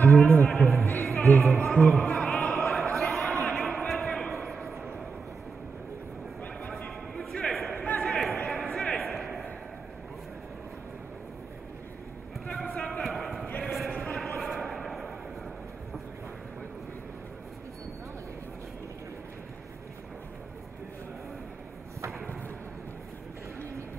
Violetta deve essere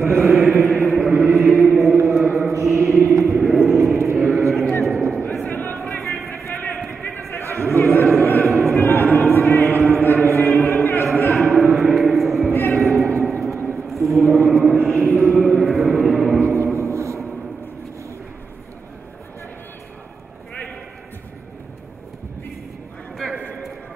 Thank you.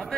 好的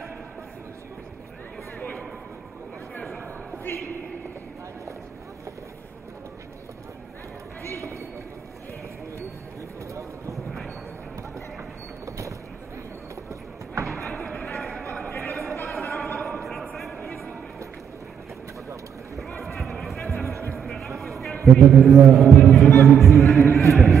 Это была определена Алексеем Никитовым,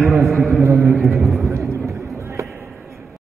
Уральский федеральный округ.